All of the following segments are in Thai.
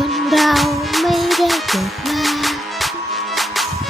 คนเราไม่ได้เกิดมา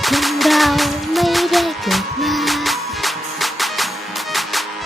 คนเราไม่ได้เกิดมา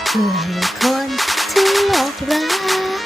เพื่อให้คนที่โลกรัก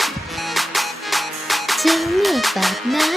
จึงมีปากหน้า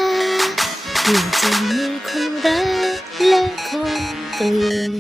ที่จะมีคนรักและคนเกลียด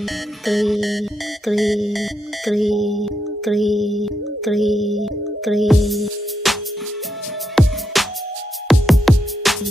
เกลียดเกลียดเกลียด อ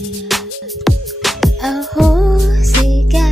โหสิกรร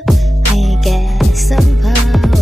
มให้แก่สัมภ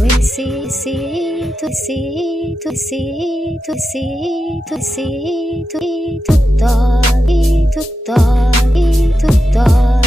เวสีสีทุกสีทุกสีทุกสีทุกสีทุกทุกตอนทุกตอนทุกตอน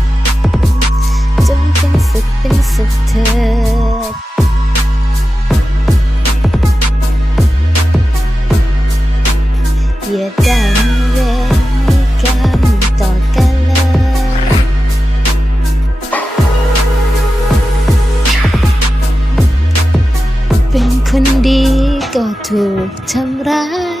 ก็ถูกทำร้าย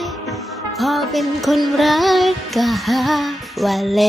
พอเป็นคนร้ายก็หาว่าเล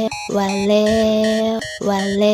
วว่าเลวว่าเล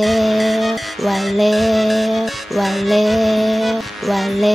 วว่าเลวว่าเลวว่าเล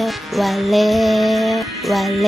วว่าเลวว่าเล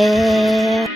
ว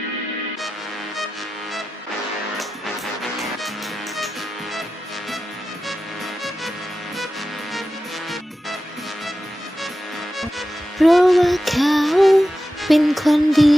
เพราะว่าเขา เป็นคนดี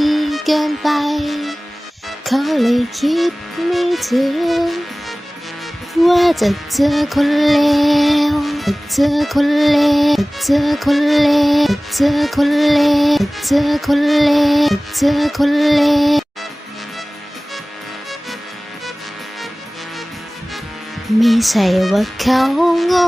เกินไป เขาเลยคิดไม่ถึง ว่าจะเจอคนเลวจะเจอคนเลวจะเจอคนเลวจะเจอคนเลวจะเจอคนเลวจะเจอคนเลวไม่ใช่ว่าเขาโง่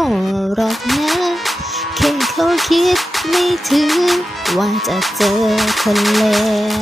หรอกนะ แค่เขาคิดไม่ถึง ว่าจะเจอคนเลว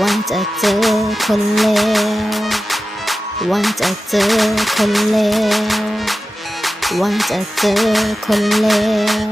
ว่าจะเจอคนเลวว่าจะเจอคนเลวว่าจะเจอคนเลว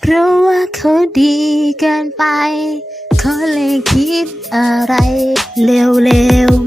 เพราะว่าเขาดีเกินไป เขาเลยคิดอะไรเร็ว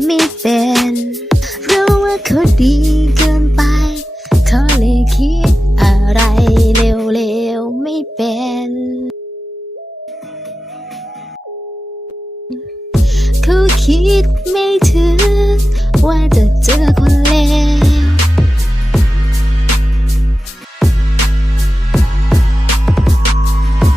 คิดไม่ถึง ว่าจะเจอคนเลว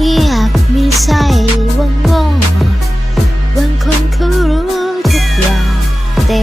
อยากไม่ใช่ว่าโง่บางคนเขารู้ทุกอย่างแต่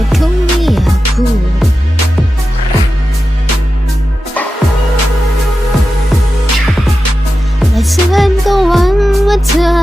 ธอ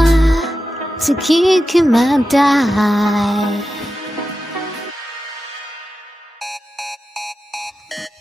จะคิดขึ้นมาได้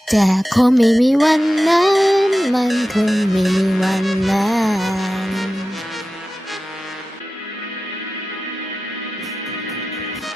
แต่คงไม่มีวันนั้น มันคงไม่มีวันนั้น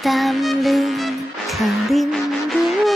ตามลืมข้างริมรั้ว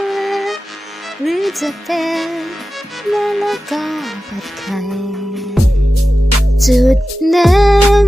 หรือจะเป็นมะละกอผัดไข่ จุดนั้น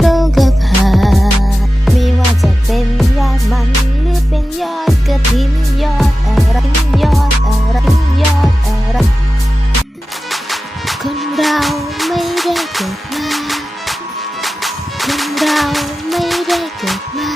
เราก็ผ่านไม่ว่าจะเป็นยอดมันหรือเป็นยอดกระถิ่นยอดอะไรยอดอะไรยอดอะไรคนเราไม่ได้เกิดมา คนเราไม่ได้เกิดมา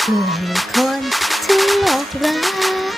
เพื่อให้คนที่โลกรัก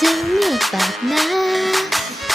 จึงมีปากหน้า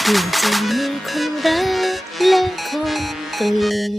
ที่จะมีคนรักและคนเกลียด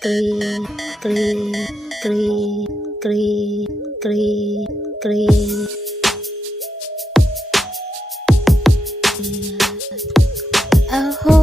เกลียดเกลียดเกลียดเกลียดเกลียดเกลียดเอโหสิ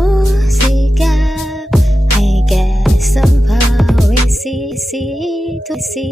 สีสีทุกสี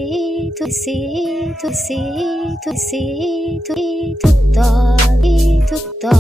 ทุกสีทุกสีทุกสีทุกทุกตอนทุกตอ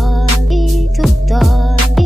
นทุกตอน